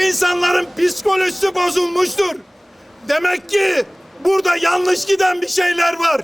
İnsanların psikolojisi bozulmuştur. Demek ki burada yanlış giden bir şeyler var.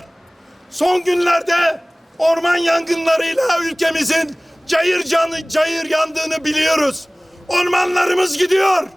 Son günlerde orman yangınlarıyla ülkemizin cayır canı cayır yandığını biliyoruz. Ormanlarımız gidiyor.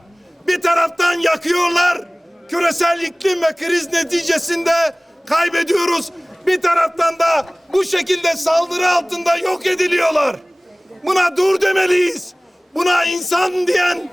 Bir taraftan yakıyorlar. Küresel iklim ve kriz neticesinde kaybediyoruz. Bir taraftan da bu şekilde saldırı altında yok ediliyorlar. Buna dur demeliyiz. Buna insan diyen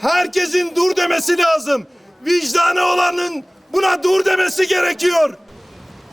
herkesin dur demesi lazım. Vicdanı olanın buna dur demesi gerekiyor.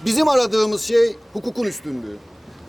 Bizim aradığımız şey hukukun üstünlüğü.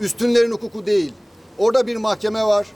Üstünlerin hukuku değil. Orada bir mahkeme var,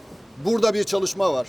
burada bir çalışma var.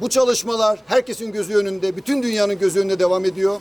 Bu çalışmalar herkesin gözü önünde, bütün dünyanın gözü önünde devam ediyor.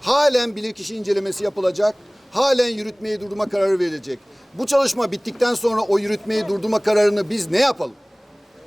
Halen bilirkişi incelemesi yapılacak, halen yürütmeyi durdurma kararı verilecek. Bu çalışma bittikten sonra o yürütmeyi durdurma kararını biz ne yapalım?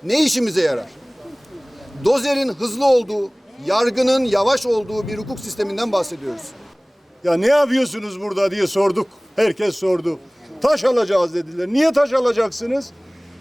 Ne işimize yarar? Dozerin hızlı olduğu, yargının yavaş olduğu bir hukuk sisteminden bahsediyoruz. Ya ne yapıyorsunuz burada diye sorduk. Herkes sordu. Taş alacağız dediler. Niye taş alacaksınız?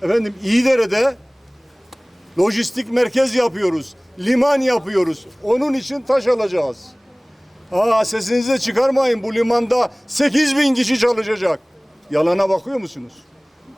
Efendim İyidere'de lojistik merkez yapıyoruz. Liman yapıyoruz. Onun için taş alacağız. Aa sesinizi de çıkarmayın. Bu limanda 8 bin kişi çalışacak. Yalana bakıyor musunuz?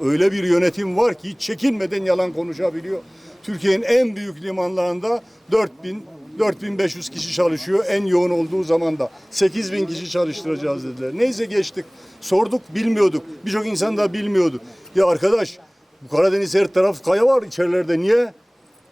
Öyle bir yönetim var ki çekinmeden yalan konuşabiliyor. Türkiye'nin en büyük limanlarında 4000 4500 kişi çalışıyor en yoğun olduğu zaman da 8000 kişi çalıştıracağız dediler. Neyse geçtik. Sorduk bilmiyorduk. Birçok insan da bilmiyordu. Ya arkadaş bu Karadeniz her taraf kaya var içerilerde niye?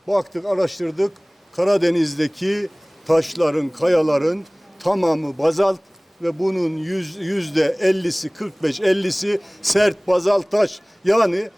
Baktık araştırdık. Karadeniz'deki taşların, kayaların tamamı bazalt ve bunun yüz- yüzde 50'si 45 50'si sert bazalt taş. Yani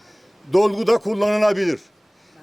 dolguda kullanılabilir.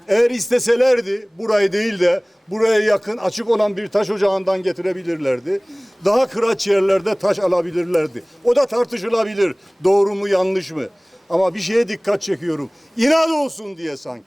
Eğer isteselerdi burayı değil de buraya yakın açık olan bir taş ocağından getirebilirlerdi. Daha kıraç yerlerde taş alabilirlerdi. O da tartışılabilir. Doğru mu yanlış mı? Ama bir şeye dikkat çekiyorum. İnat olsun diye sanki.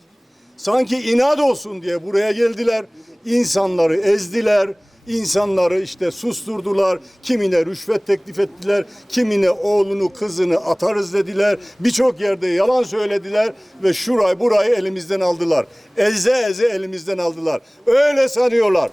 Sanki inat olsun diye buraya geldiler. İnsanları ezdiler. İnsanları işte susturdular. Kimine rüşvet teklif ettiler. Kimine oğlunu kızını atarız dediler. Birçok yerde yalan söylediler ve şurayı burayı elimizden aldılar. Eze eze elimizden aldılar. Öyle sanıyorlar.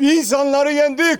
İnsanları yendik.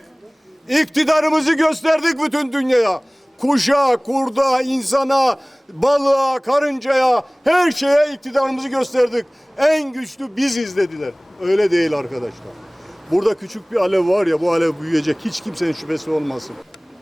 İktidarımızı gösterdik bütün dünyaya. Kuşa, kurda, insana, balığa, karıncaya, her şeye iktidarımızı gösterdik. En güçlü biziz dediler. Öyle değil arkadaşlar. Burada küçük bir alev var ya bu alev büyüyecek. Hiç kimsenin şüphesi olmasın.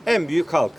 en büyük halk.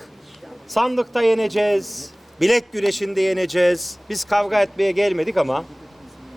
Sandıkta yeneceğiz, bilek güreşinde yeneceğiz. Biz kavga etmeye gelmedik ama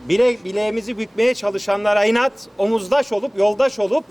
bile, bileğimizi bükmeye çalışanlara inat, omuzdaş olup, yoldaş olup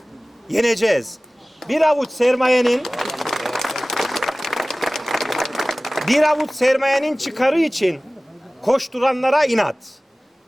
yeneceğiz. Bir avuç sermayenin bir avuç sermayenin çıkarı için koşturanlara inat.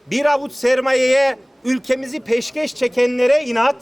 Bir avuç sermayeye ülkemizi peşkeş çekenlere inat.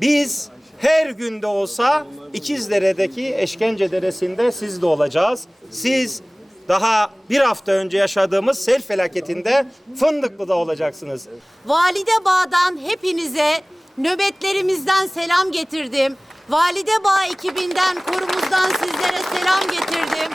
Biz her günde olsa İkizdere'deki Eşkence Deresi'nde siz de olacağız. Siz daha bir hafta önce yaşadığımız sel felaketinde Fındıklı'da olacaksınız. Valide Bağ'dan hepinize nöbetlerimizden selam getirdim. Valide Bağ ekibinden, korumuzdan sizlere selam getirdim.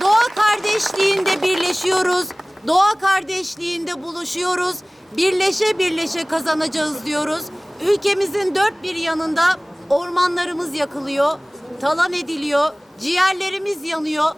Doğa kardeşliğinde birleşiyoruz. Doğa kardeşliğinde buluşuyoruz. Birleşe birleşe kazanacağız diyoruz. Ülkemizin dört bir yanında ormanlarımız yakılıyor, talan ediliyor, ciğerlerimiz yanıyor.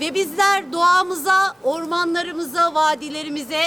Ve bizler doğamıza, ormanlarımıza, vadilerimize,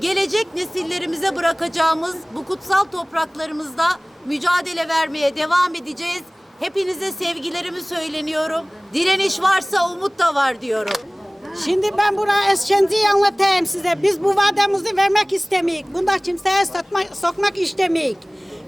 gelecek nesillerimize bırakacağımız bu kutsal topraklarımızda mücadele vermeye devam edeceğiz. Hepinize sevgilerimi söyleniyorum. Direniş varsa umut da var diyorum. Şimdi ben buraya Eskendi'yi anlatayım size. Biz bu vademizi vermek istemeyik. Bunda kimseye sokmak, sokmak istemeyik.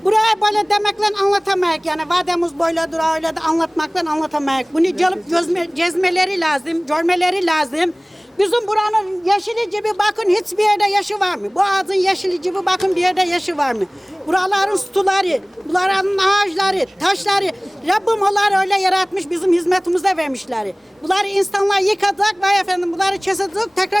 Buraya böyle demekle anlatamayız. Yani vademiz böyle dur öyle de anlatmakla anlatamayız. Bunu gelip gözme, gezmeleri lazım, görmeleri lazım. Bizim buranın yeşili gibi bakın hiçbir yerde yaşı var mı? Bu ağacın yeşili gibi bakın bir yerde yaşı var mı? Buraların suları, buraların ağaçları, taşları Rabbim onları öyle yaratmış bizim hizmetimize vermişler. Bunları insanlar yıkacak ve efendim bunları kesecek tekrar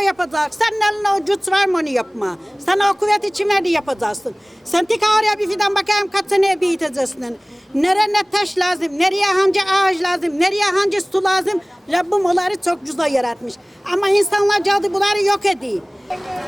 yapacak. Senin eline o güç var mı onu yapma? Sana o kuvvet için verdi yapacaksın. Sen tek oraya bir fidan bakayım kaç seneye büyüteceksin. Nereye ne taş lazım, nereye hangi ağaç lazım, nereye hangi su lazım. Rabbim onları çok güzel yaratmış. Ama insanlar geldi bunları yok ediyor.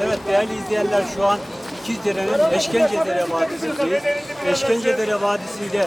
Evet değerli izleyenler şu an İkizdere'nin Eşkencedere Vadisi'ndeyiz. Eşkencedere Vadisi'nde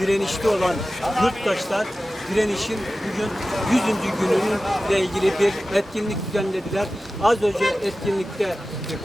direnişte olan yurttaşlar direnişin bugün 100. günününle ilgili bir etkinlik düzenlediler. Az önce etkinlikte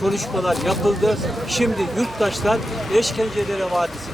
konuşmalar yapıldı. Şimdi yurttaşlar Eşkencedere Vadisi'nde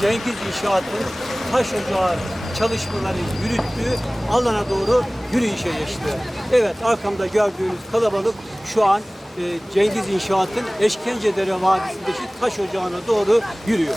Cengiz İnşaat'ın taş ocağı çalışmaları yürüttüğü alana doğru yürüyüşe geçti. Evet arkamda gördüğünüz kalabalık şu an e, Cengiz İnşaat'ın Eşkencedere Vadisi'ndeki taş ocağına doğru yürüyor.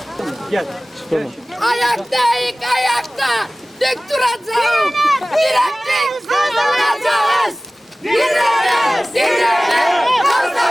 Gel. Gel. Ayaktayız, ayakta. Dik duracağız. Direktik kazanacağız. Direne, direne kazanacağız.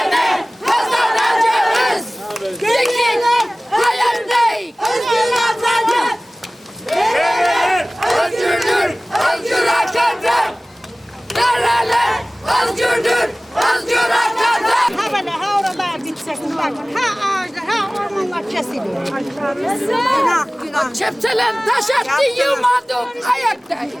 Kepçelen taş attı yılmadım ayaktayım.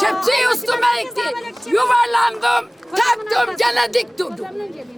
Kepçeyi üstüme ekti. Yuvarlandım, kalktım gene dik durdum.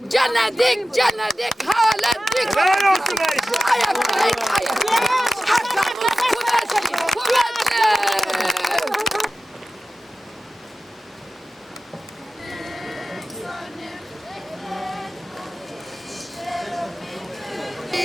Gene dik, gene dik, hala dik. Ayaktayım, ayaktayım. Arkamız kuvvetli, kuvvetli.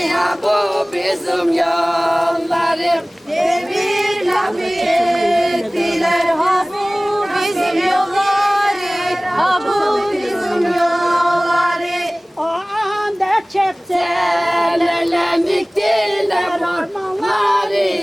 Ya bu bizim yollarım anda çepte Seneler diktiler ormanları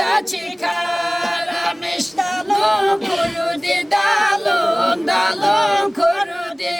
Kapıda çıkarmış dalın kurudu dalın dalın kurudu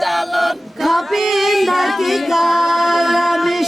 dalın Kapındaki karamış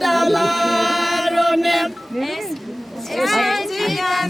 dalarım o güzel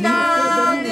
dalarım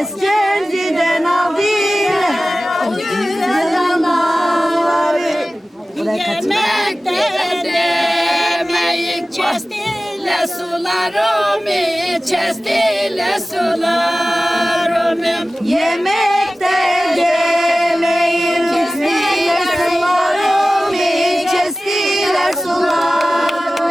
Eskerdiden aldılar o güzel analları Yemekte demeyi kestile sularımı kestile sularımı Yemekte yemeğin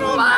vurma.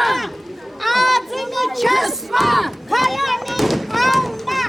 Ağzını kesme. Kayanın alma.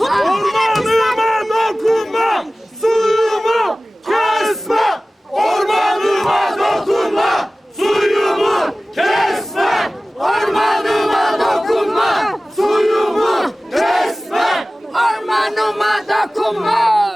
Ormanıma dokunma. Suyumu kesme. Ormanıma dokunma. Suyumu kesme. Ormanıma dokunma. Suyumu kesme. Ormanıma dokunma.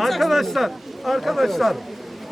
Arkadaşlar, arkadaşlar.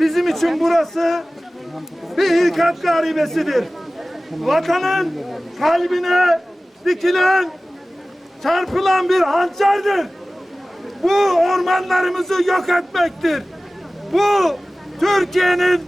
Bizim için burası bir hilkat garibesidir. Vatanın kalbine dikilen, çarpılan bir hançerdir. Bu ormanlarımızı yok etmektir. Bu Türkiye'nin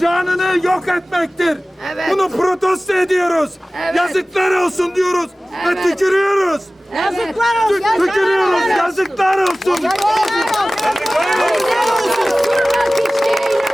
canını yok etmektir. Evet. Bunu protesto ediyoruz. Evet. Yazıklar olsun diyoruz ve Evet. tükürüyoruz. Yazıklar Tü- olsun. tükürüyoruz. Yazıklar olsun.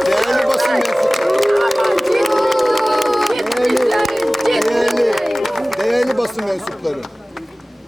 Değerli basın mensupları, değerli, basın mensupları.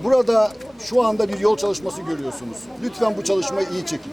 Burada şu anda bir yol çalışması görüyorsunuz. Lütfen bu çalışmayı iyi çekin.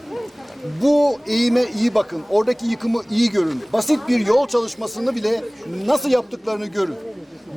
Bu eğime iyi bakın. Oradaki yıkımı iyi görün. Basit bir yol çalışmasını bile nasıl yaptıklarını görün.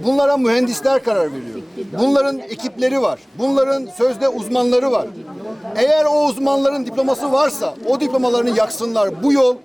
Bunlara mühendisler karar veriyor. Bunların ekipleri var. Bunların sözde uzmanları var. Eğer o uzmanların diploması varsa o diplomalarını yaksınlar. Bu yol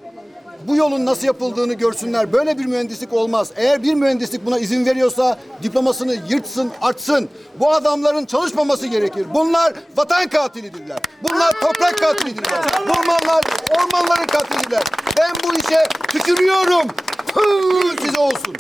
bu yolun nasıl yapıldığını görsünler. Böyle bir mühendislik olmaz. Eğer bir mühendislik buna izin veriyorsa diplomasını yırtsın, artsın. Bu adamların çalışmaması gerekir. Bunlar vatan katilidirler. Bunlar toprak katilidirler. Ormanlar, ormanların katilidirler. Ben bu işe tükürüyorum. Püh, size olsun.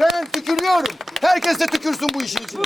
Ben tükürüyorum. Herkes de tükürsün bu işin içine.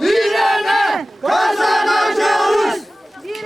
Direne kazanacağız.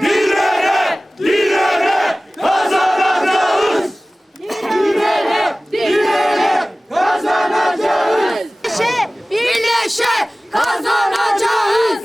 Direne, direne kazanacağız. Direne, direne kazanacağız. Birleşe kazanacağız.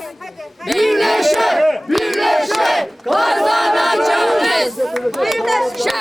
Birleşe, birleşe kazanacağız. Birleşe.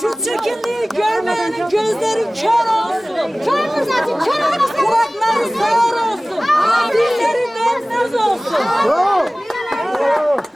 Şu çirkinliği görmeyenin gözleri kör olsun. Kör mü zaten? Kör olmasın. Kulakları sağır olsun. Dilleri dönmez olsun.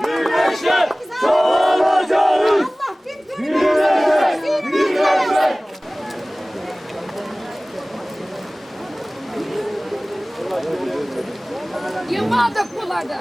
Birleşe çoğalacağız. Yılmadık buralarda.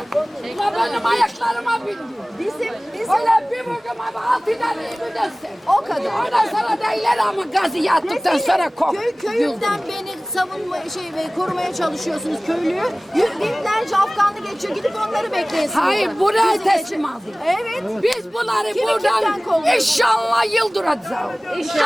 La benim ayaklarıma bindi. Bizim, bizim. Öyle bir vurdum ama altı tane mi desem. O kadar. Ondan sonra değiller ama gazı yattıktan sonra kok. Köy, köyümden beni savunma şey ve korumaya çalışıyorsunuz köylüyü. Yüz binlerce Afganlı geçiyor. Gidip onları bekleyin. Hayır buraya teslim aldık. Evet. Biz bunları Kimi buradan inşallah yıldıracağız.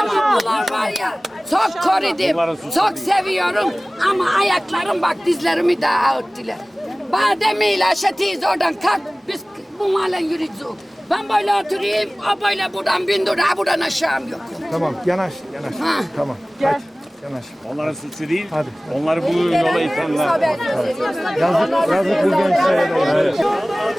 Ama bunlar var ya çok korudum, çok seviyorum ama ayaklarım bak dizlerimi de ağırttılar. Bademiyle şetiyiz oradan kalk biz bunlarla yürüyeceğiz. Ben böyle oturayım, o böyle buradan bindir, ha buradan aşağım yok. Tamam yanaş yanaş. Ha. Tamam. Gel. Yanaş. Onların suçu değil. Hadi. Onları bu yola itenler. Yazık, yazık bu gençlere de.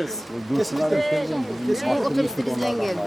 Yargılanacaksınız. Otobüste bizden geldi.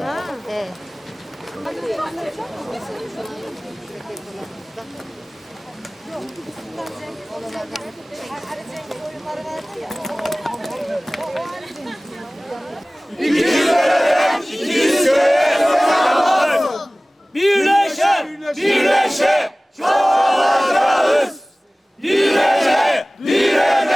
Evet.